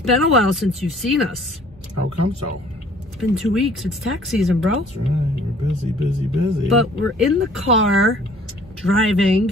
It's been a while since you've seen us. How come so? It's been two weeks. It's tax season, bro. That's right. We're busy, busy, busy. But we're in the car driving,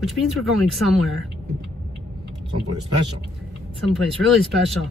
which means we're going somewhere. someplace special. Someplace really special.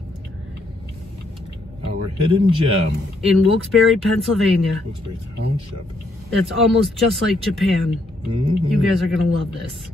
Our hidden gem, In Wilkes-Barre, Pennsylvania. Wilkes-Barre Township. That's almost just like Japan. Mhm. You guys are gonna love this.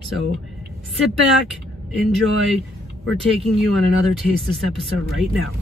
So sit back, enjoy. We're taking you on another Taste This episode right now.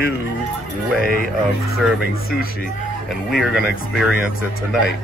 New way of serving sushi, and we are going to experience it tonight.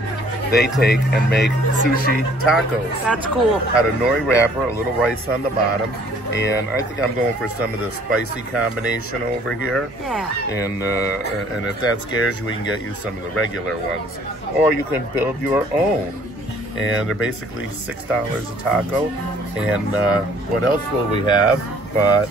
They take and make sushi tacos That's cool. out of nori wrapper, a little rice on the bottom, and I think I'm going for some of the spicy combination over here. Yeah. And uh, and if that scares you, we can get you some of the regular ones, or you can build your own. And they're basically six dollars a taco. And uh, what else will we have? But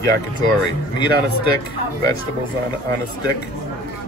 yakitori, meat on a stick, vegetables on on a stick,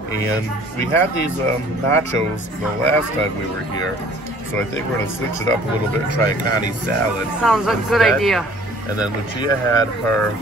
and we had these um, nachos the last time we were here. So I think we're gonna switch it up a little bit and try a kani salad. Sounds like a good idea. And then Lucia had her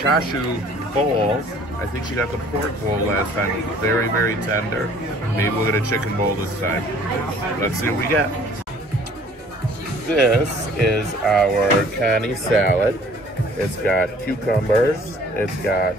chashu bowl. I think she got the pork bowl last time. It was very, very tender. Maybe we'll get a chicken bowl this time. Let's see what we get. This is our kani salad. It's got cucumbers. It's got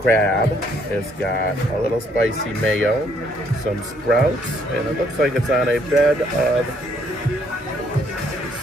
crab. It's got a little spicy mayo, some sprouts, and it looks like it's on a bed of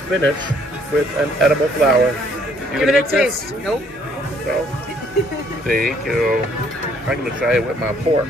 spinach with an edible flower. You Give it a eat this? taste. Nope. No. Thank you. I'm gonna try it with my pork.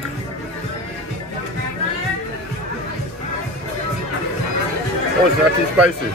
Oh, it's not too spicy.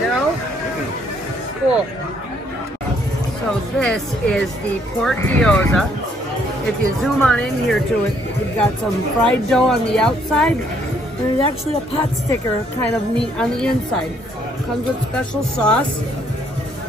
No? Cool. So this is the pork gyoza. If you zoom on in here to it, you've got some fried dough on the outside. and There's actually a pot sticker kind of meat on the inside. Comes with special sauce.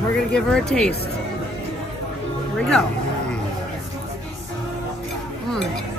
We're gonna give her a taste. Here we go. Mm.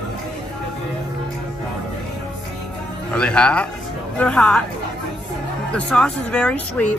Are they hot? They're hot. The sauce is very sweet,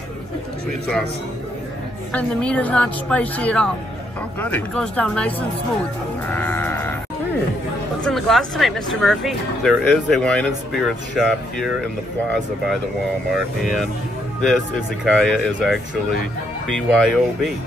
Sweet sauce. And the meat is not spicy at all. Oh, goody. It goes down nice and smooth. Ah. What's in the glass tonight, Mr. Murphy? There is a wine and spirits shop here in the plaza by the Walmart, and this Izakaya is actually BYOB.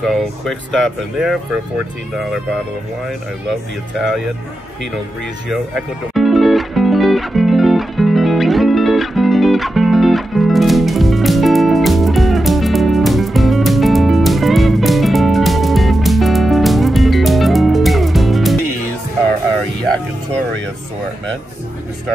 So quick stop in there for a $14 bottle of wine. I love the Italian Pinot Grigio Ecuador.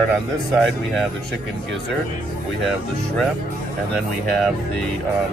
Start on this side, we have the chicken gizzard, we have the shrimp, and then we have the um,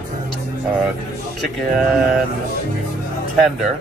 uh, chicken tender,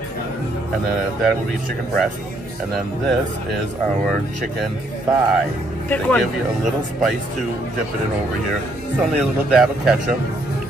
and then that would be chicken breast. And then this is our chicken thigh. Pick they one. give you a little spice to dip it in over here. It's only a little dab of ketchup.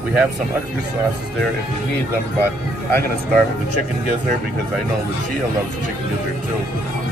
We have some extra sauces there if you need them, but I'm going to start with the chicken gizzard because I know Lucia loves chicken gizzard too.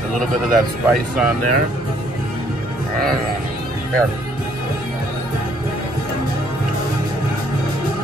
A little bit of that spice on there. There.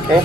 Oh,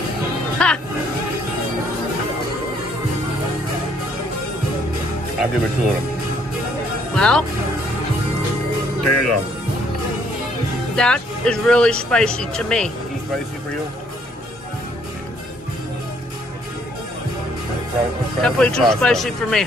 I'll give it to him. Well, There you go. that is really spicy to me. Too spicy for you? Try- let's Definitely too spicy for me.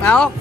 Well,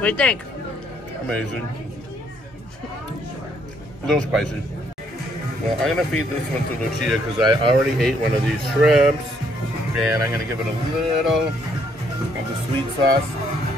what do you think? Amazing. A little spicy. Well, I'm gonna feed this one to Lucia because I already ate one of these shrimps, and I'm gonna give it a little of the sweet sauce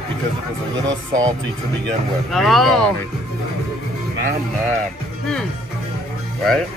because it was a little salty to begin with. There you go, Oh. Nom nom. Hmm, Right?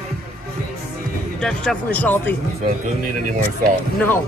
that's definitely salty. So it doesn't need any more salt. No.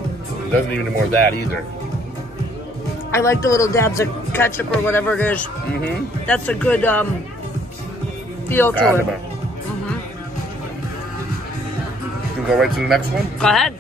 It doesn't need any more of that either. I like the little dabs of ketchup or whatever it is. Mm-hmm. That's a good um, feel to it. Condiment. You can go right to the next one. Go ahead.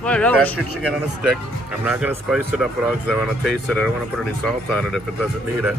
what are That's those? your chicken on a stick. I'm not gonna spice it up at all because I want to taste it. I don't want to put any salt on it if it doesn't need it.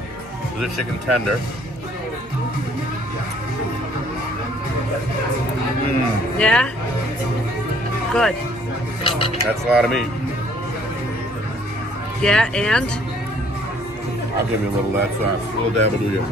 This is chicken tender. Yeah? Good. That's a lot of meat. Yeah, and? I'll give you a little of that sauce. A little dab do you.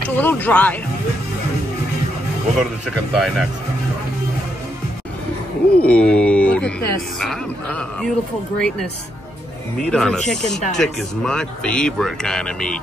It's a little dry. We'll go to the chicken thigh next. Ooh. Look at this. nom, nom. Beautiful greatness. Meat These on a chicken thighs. is my favorite kind of meat.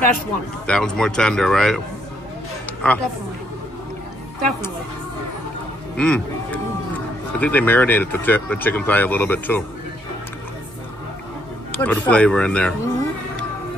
Best one. That one's more tender, right? Ah, Definitely. Definitely. Mmm. I think they marinated the, the chicken thigh a little bit too. Good stuff. flavor in there.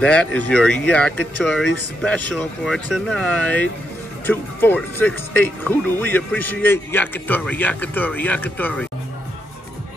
That is your yakitori special for tonight. Two, four, six, eight. Who do we appreciate? Yakitori, yakitori, yakitori.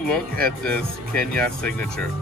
Look at this Kinya signature.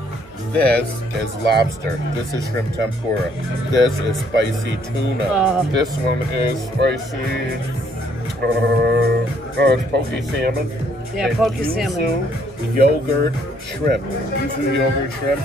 This is lobster. This is shrimp tempura. This is spicy tuna. Uh. this one is spicy. Uh, oh, it's poke salmon. Yeah, And poke salmon. Yogurt shrimp. Yuzu yogurt shrimp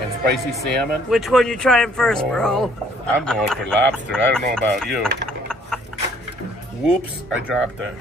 and spicy salmon. Which one you trying first, bro? I'm going for lobster. I don't know about you. Whoops, I dropped it.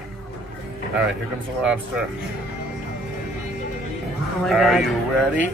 All right, here comes the lobster. Oh my Are god. you ready?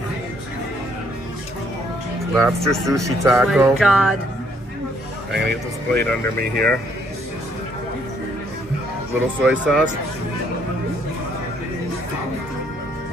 Lobster sushi taco. Oh my god. I'm gonna get this plate under me here. Little soy sauce.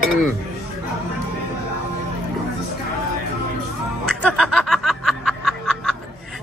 Mm.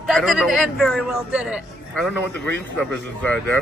That didn't know. end very well, did it? I don't know what the green stuff is inside there,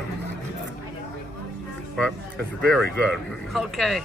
but it's very good. Okay.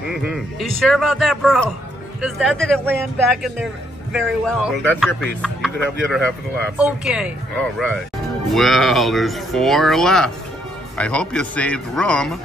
Mm-hmm. You sure about that, bro? Because that didn't land back in there very Well, well. that's your piece. You can have the other half of the lobster. Okay. All right. Well, there's four left. I hope you saved room.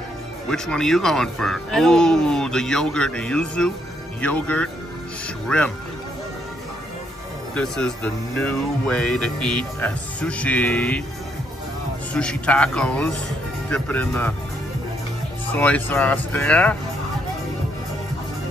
Which one are you going for? Oh, the yogurt, the yuzu yogurt shrimp. This is the new way to eat a sushi. Sushi tacos. Dip it in the soy sauce there.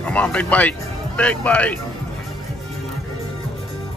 Come on, big bite. Big bite.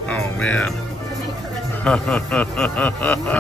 Oh, man.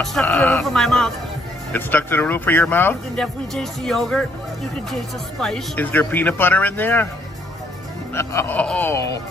Stuck to the roof of my mouth. It's stuck to the roof of your mouth? You can definitely taste the yogurt. You can taste the spice. Is there peanut butter in there? No.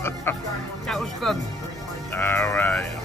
That was good. All right.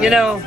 You know,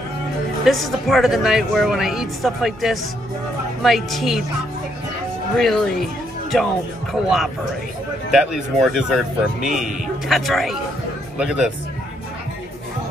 this is the part of the night where when I eat stuff like this, my teeth really don't cooperate. That leaves more dessert for me. That's right. Look at this.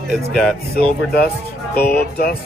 It's got silver dust, gold dust,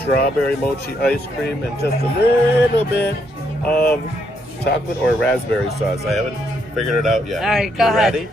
strawberry mochi ice cream, and just a little bit of chocolate or raspberry sauce. I haven't figured it out yet. All right, go You ahead. Ready?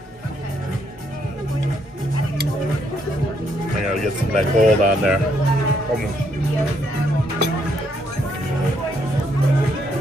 I gotta get some of that gold on there.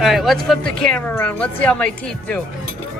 Right, let's flip the camera around. Let's see how my teeth do.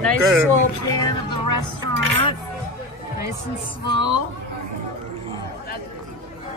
Nice Okay. slow pan of the restaurant. Nice and slow. That,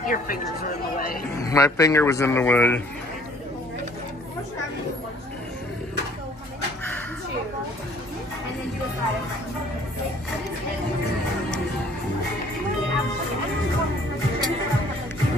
your fingers are in the way. My finger was in the way.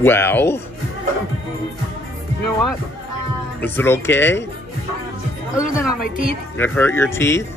Well, You know what? is it okay? Other than on my teeth, It hurt your teeth?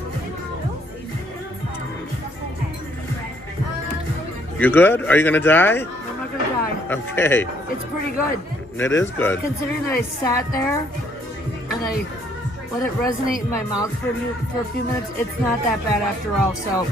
You're good? Are you gonna die? I'm not gonna die. Okay, It's pretty good. it is good. Considering that I sat there and I let it resonate in my mouth for a, few, for a few minutes, it's not that bad after all. So,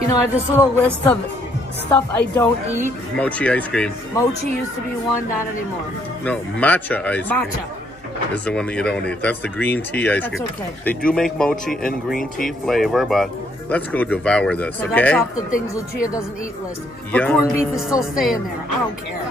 you know, I have this little list of stuff I don't eat. Mochi ice cream. Mochi used to be one, not anymore. No, matcha ice cream. Matcha. Is the one that you don't eat. That's the green tea ice That's cream. okay. They do make mochi in green tea flavor, but let's go devour this, So okay? that's off the things Lucia doesn't eat list. But Yum. corned beef is still staying there. I don't care.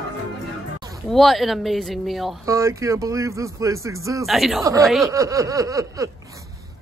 What an amazing meal. I can't believe this place exists. I know, right?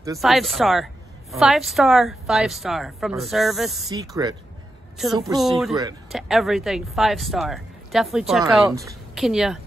This Five is, uh, star. Five star, five star. From the service secret to the super food secret. to everything. Five star. Definitely check out Kinya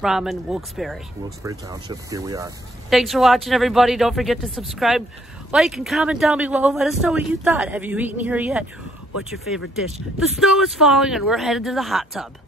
Ramen Wilkes-Barre. Wilkes-Barre Township. Here we are. Thanks for watching, everybody. Don't forget to subscribe, like, and comment down below. Let us know what you thought. Have you eaten here yet? What's your favorite dish? The snow is falling, and we're headed to the hot tub.